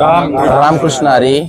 रामकृष्ण. हरी.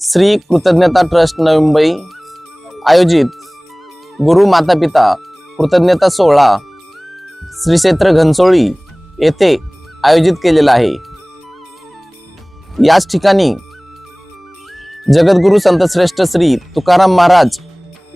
श्री कृतज्ञता ट्रस्ट नवी मुंबई. आयोजित गुरु माता पिता कृतज्ञता सोहळा श्री क्षेत्र घनसोळी येथे आयोजित केलेला आहे. याच ठिकाणी जगद्गुरु संतश्रेष्ठ श्री तुकाराम महाराज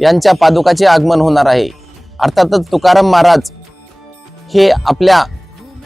यांच्या पादुकाचे आगमन होणार आहे. अर्थातच तुकाराम महाराज हे आपल्या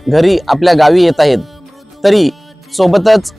घरी आपल्या गावी येत आहेत. तरी सोबतच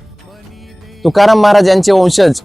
तुकाराम महाराज यांचे वंशज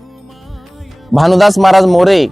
भानुदास महाराज मोरे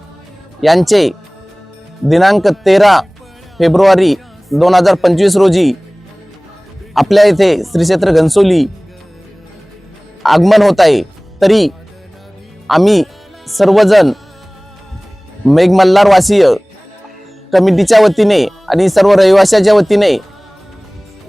यांचे दिनांक तेरा फेब्रुवारी दोन हजार पंचवीस रोजी आपल्या इथे श्री क्षेत्र घनसोली आगमन होत आहे. तरी आम्ही सर्वजण मेघमल्हारवासीय कमिटीच्या वतीने आणि सर्व रहिवाशाच्या वतीने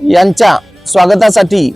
यांच्या स्वागतासाठी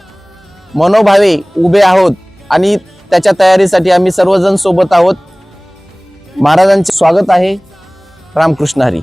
मनोभावे उभे आहोत आणि त्याच्या तयारीसाठी आम्ही सर्वजण सोबत आहोत. महाराजांचे स्वागत आहे. रामकृष्ण हरी.